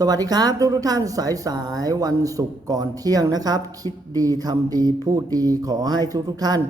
สวัสดีครับทุกทุกท่านสายสายวันศุกร์ก่อนเที่ยงนะครับ คิดดีทำดีพูดดีขอให้ทุกทุกท่าน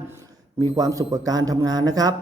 มีความสุขกับการทำงานนะครับ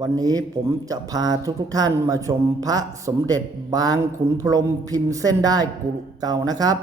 วันนี้ผมจะพาทุกทุกท่านมาชมพระสมเด็จบางขุนพรหมพิมพ์เส้นได้กุรุเก่านะครับ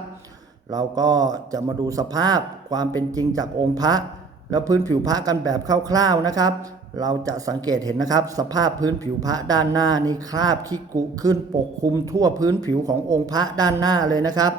เราก็จะมาดูสภาพความเป็นจริงจากองค์พระ แล้วพื้นผิวพระกันแบบคร่าวๆนะครับ เราจะสังเกตเห็นนะครับ สภาพพื้นผิวพระด้านหน้านี่คราบขี้กุขึ้นปกคลุมทั่วพื้นผิวขององค์พระด้านหน้าเลยนะครับ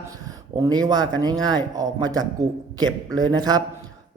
องค์นี้ว่ากันง่ายๆออกมาจากกุเก็บเลยนะครับ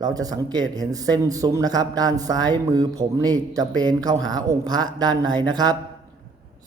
เราจะสังเกตเห็นเส้นซุ้มนะครับ ด้านซ้ายมือผมนี่จะเบนเข้าหาองค์พระด้านในนะครับ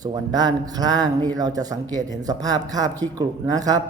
ส่วนด้านข้างนี่เราจะสังเกตเห็นสภาพคราบขี้กรุนะครับ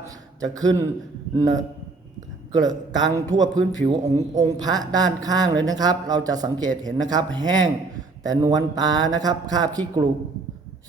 จะขึ้น เกลกังทั่วพื้นผิวองค์องค์พระด้านข้างเลยนะครับ เราจะสังเกตเห็นนะครับ แห้งแต่นวลตานะครับคาบขี้กรุ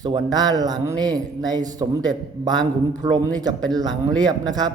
ส่วนด้านหลังนี่ในสมเด็จบางขุนพรหมนี่จะเป็นหลังเรียบนะครับ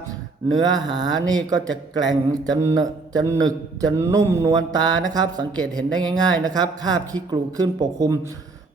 เนื้อหานี่ก็จะแกร่งจะเนจะหนึกจะนุ่มนวลตานะครับ สังเกตเห็นได้ง่าย ๆนะครับคาบขี้กรุขึ้นปกคลุม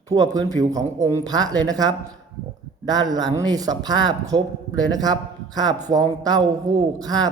ทั่วพื้นผิวขององค์พระเลยนะครับ ด้านหลังนี่สภาพครบเลยนะครับ คาบฟองเต้าหู้คาบ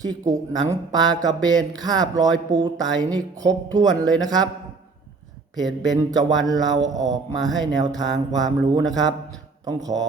ขี้กุหนังปลากระเบนคาบรอยปูไตนี่ครบถ้วนเลยนะครับ เพจเบนจวันเราออกมาให้แนวทางความรู้นะครับ ต้องขอ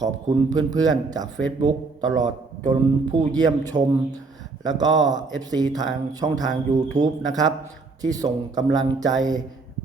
ขอบคุณเพื่อนๆ จาก Facebook ตลอดจนผู้เยี่ยมชม แล้วก็ FC ทางช่องทาง YouTube นะครับ ที่ส่งกำลังใจ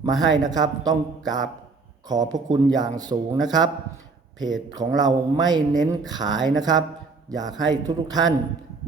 มาให้นะครับ ต้องกราบขอบพระคุณอย่างสูงนะครับ เพจของเราไม่เน้นขายนะครับ อยากให้ทุกๆท่าน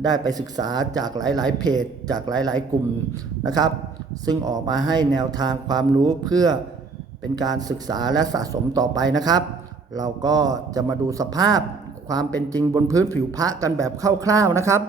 ได้ไปศึกษาจากหลาย ๆ เพจ จากหลาย ๆ กลุ่มนะครับ ซึ่งออกมาให้แนวทางความรู้เพื่อเป็นการศึกษาและสะสมต่อไปนะครับ เราก็จะมาดูสภาพความเป็นจริงบนพื้นผิวพระกันแบบคร่าว ๆ นะครับ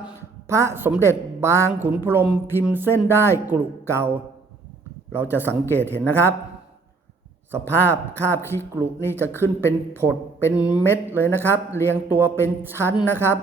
พระสมเด็จบางขุนพรหมพิมพ์เส้นได้กรุเก่า เราจะสังเกตเห็นนะครับ สภาพคาบขี้กรุนี่จะขึ้นเป็นผดเป็นเม็ดเลยนะครับ เรียงตัวเป็นชั้นนะครับ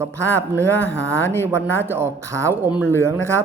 สภาพเนื้อหานี่วันน้าจะออกขาวอมเหลืองนะครับ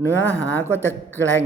เนื้อหาก็จะแกร่ง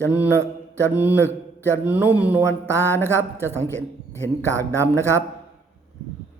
จะเนะจะหนึกจะนุ่มนวลตานะครับ จะสังเกตเห็นกากดำนะครับ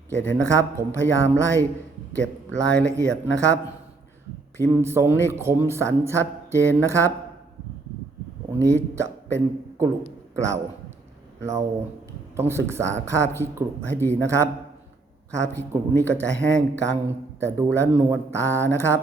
เกตเห็นนะครับ ผมพยายามไล่เก็บรายละเอียดนะครับ พิมพ์ทรงนี่คมสันชัดเจนนะครับ ตรงนี้จะเป็นกลุเกล่า เราต้องศึกษาคาบขี้กรุให้ดีนะครับ คราบขี้กรุนี่ก็จะแห้งกัง แต่ดูแล้วนวลตานะครับ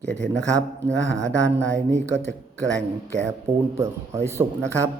เกตเห็นนะครับ เนื้อหาด้านในนี่ก็จะแกร่งแก่ปูนเปลือกหอยสุกนะครับ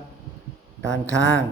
ด้านข้าง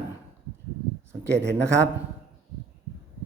สังเกตเห็นนะครับ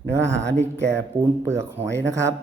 เนื้อหานี่แก่ปูนเปลือกหอยนะครับ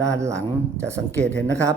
ด้านหลังจะสังเกตเห็นนะครับ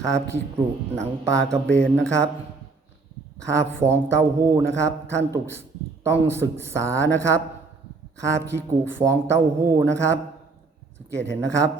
คาบขี้กรุหนังปลากระเบนนะครับคาบฟองเต้าหู้นะครับ ท่านตุก ต้องศึกษานะครับ คาบขี้กุฟองเต้าหู้นะครับ สังเกตเห็นนะครับ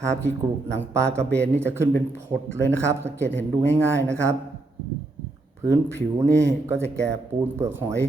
คาบขี้กรุหนังปลากระเบนนี่จะขึ้นเป็นผดเลยนะครับ สังเกตเห็นดูง่าย ๆนะครับ พื้นผิวนี่ก็จะแก่ปูนเปลือกหอย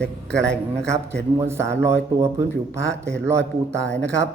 จะแกร่งนะครับเห็นมวลสารลอยตัวพื้นผิวพระจะเห็นรอยปูตายนะครับ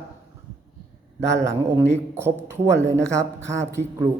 ด้านหลังองค์นี้ครบถ้วนเลยนะครับ คาบขี้กรุ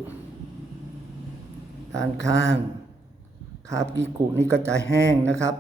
ด้านข้าง คราบขี้กรุนี่ก็จะแห้งนะครับ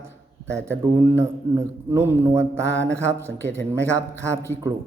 แต่จะดูหนึกหนึกนุ่มนวลตานะครับ สังเกตเห็นไหมครับคาบขี้กรุ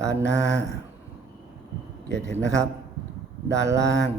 ด้านหน้าเกตเห็นนะครับ ด้านล่าง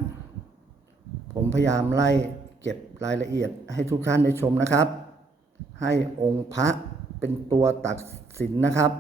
ผมพยายามไล่เก็บรายละเอียดให้ทุกท่านได้ชมนะครับ ให้องค์พระเป็นตัวตัดสินนะครับ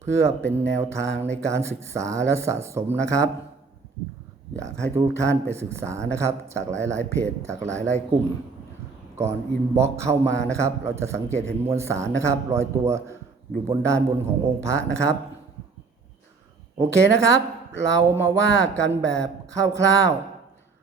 เพื่อเป็นแนวทางในการศึกษาและสะสมนะครับ อยากให้ทุกท่านไปศึกษานะครับ จากหลาย ๆ เพจ จากหลาย ๆ กลุ่ม ก่อนอินบ็อกเข้ามานะครับ เราจะสังเกตเห็นมวลสารนะครับรอยตัวอยู่บนด้านบนขององค์พระนะครับ โอเคนะครับ เรามาว่ากันแบบคร่าว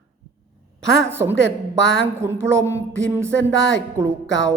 ๆพระสมเด็จบางขุนพรหมพิมพ์เส้นได้กลุเก่า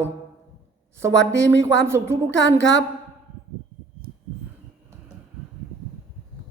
สวัสดีมีความสุขทุกๆท่านครับ